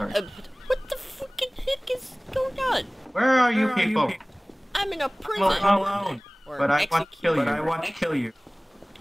I, uh, what the fucking heck is going on? Where are you Where are you people? people? I'm in a I'm prison. alone. Or But I want to kill you. But I want to kill you.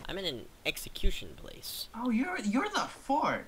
I'm in an execution place. Oh, you're you're the fort.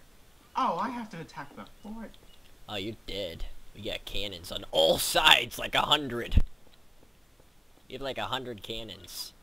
Oh, I have to attack the fort. Oh, you're dead. We got cannons on all sides, like a hundred. You have like a hundred cannons.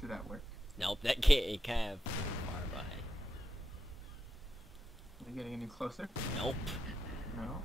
Did that work? Nope, that can't. It kind of far by. Are they getting any closer? Nope. No.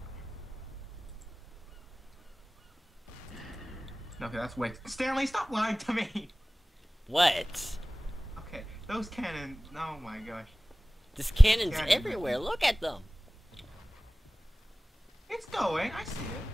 Okay, that's way. Stanley, stop lying to me. What? Okay, those cannons. Oh my gosh, This cannon's Cannon. everywhere. Look at them. it's going. I see it.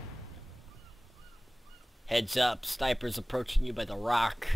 Heads up, snipers approaching you by the rock.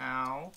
Ow.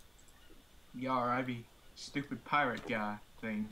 Yar, I be stupid pirate guy thing.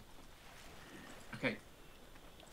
Okay.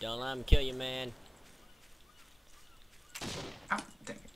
Don't let him kill you, man. Ow, dang it.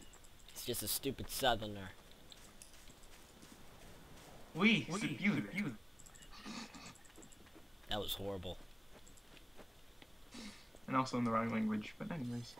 It's just a stupid southerner. We, We subdue subdue. That was horrible. And also in the wrong language, but anyways.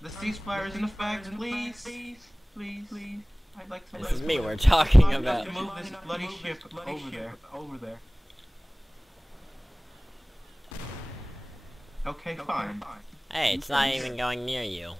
The ceasefire is in effect, please. Please, please, please. I'd like to This is me we're talking I'd about. to move this bloody ship bloody over ship there. Over there. Okay, fine. Hey, it's not even going near you.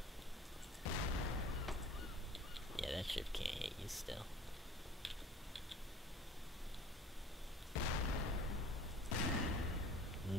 Yeah, that ship can't hit you still.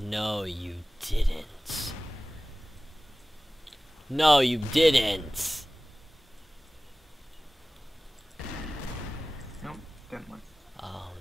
No, you didn't. No, you didn't. Nope, didn't work. Oh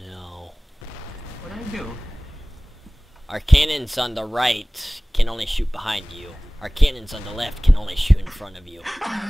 no. What did I do? Our cannons on the right can only shoot behind you. Our cannons on the left can only shoot in front of you.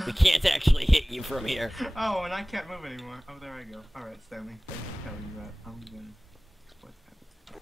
We can't actually hit you from here. Oh, and I can't move anymore. Oh, there I go. Alright, Stanley. Thanks for telling me that. I'm gonna exploit that.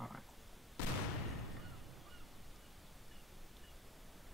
Alright.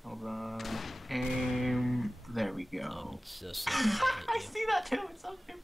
Hold on. Aim. There we Oh, go. it's just I see that too. It's him.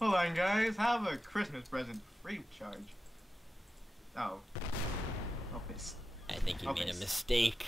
Hold on, guys. Have a Christmas present free of charge. Oh. Oh, piss. I think you made a mistake.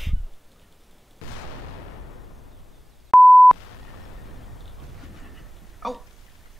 Oh.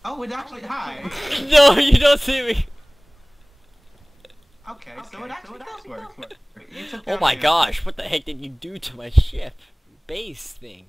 Oh, it actually. Hi. no, you don't see me. Okay, so it actually does work. You took Oh my the- gosh, what the heck did you do to my ship? Base thing.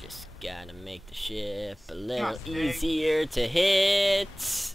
Just gotta make the ship a little easier to hit.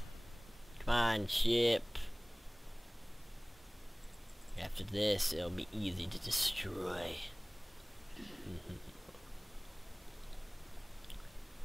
Come on, ship. After this, it'll be easy to destroy.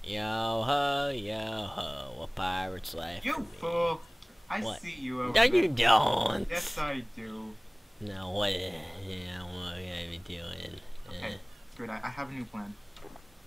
Yo ho, yo ho, a pirate's life. You fool! I What? see you over No, there. you don't. Yes, I do. No, what? Yeah, what I be doing? Okay, Eh. good. I, I have a new plan.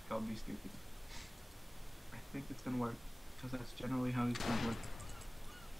Don't be stupid. I think it's gonna work because that's generally how these things work.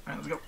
All right, let's go.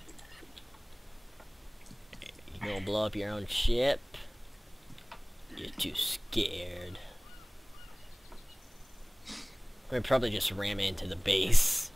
You gonna blow up your own ship? You're too scared. We'd probably just ram into the base.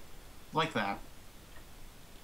Like that.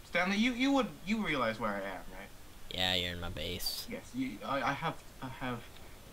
Stanley, you you would you realize where I am, right? Yeah, you're in my base. Yes. You, I, I have I have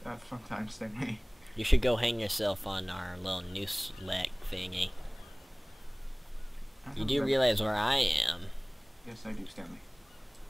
uh, fun time, Stanley. You should go hang yourself on our little noose leg thingy. You do realize where I am. Yes, I do, Stanley.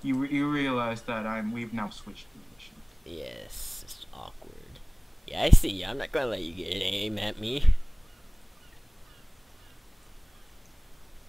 You re- you realize that I'm we've now switched positions. Yes, it's awkward. Yeah, I see. I'm not gonna let you get aim at me.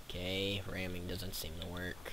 Okay, ramming doesn't seem to work.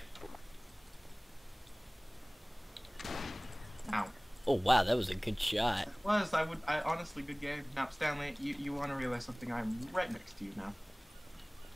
Ow. Oh wow, that was a good shot. Was I would I honestly good game. Now, Stanley, you you want to realize something? I'm right next to you now.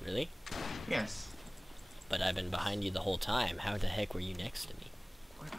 Really? Yes. But I've been behind you the whole time. How the heck were you next to me?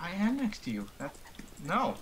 I am next to you. That's no.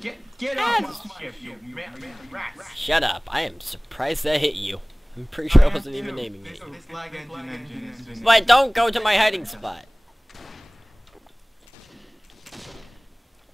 Get get off my ship, you man, rat. Shut up. I am surprised that hit you. I'm pretty sure I wasn't even naming This, you. this lag engine engine is But don't go to my hiding spot.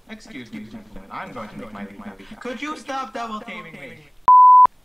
Excuse me, gentlemen. I'm going to make my leave now. Could you stop double teaming me?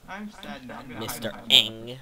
I'm sad now. I'm gonna hide Mr. Eng.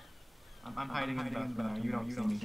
I'm, I'm hiding in the bathroom now. You don't see me.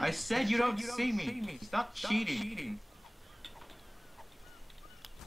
I said you don't see me. Stop cheating.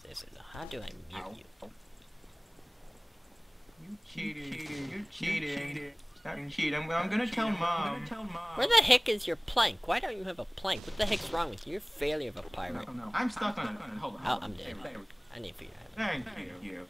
This is how do I mute you? You cheating. You cheating. Stop cheating. Well, I'm gonna tell mom. Where the heck is your plank? Why don't you have a plank? What the heck's wrong with you? You're a failure of a pirate. no. I'm stuck on it. Hold on. Oh, I'm dead. I need to figure out how to Thank you.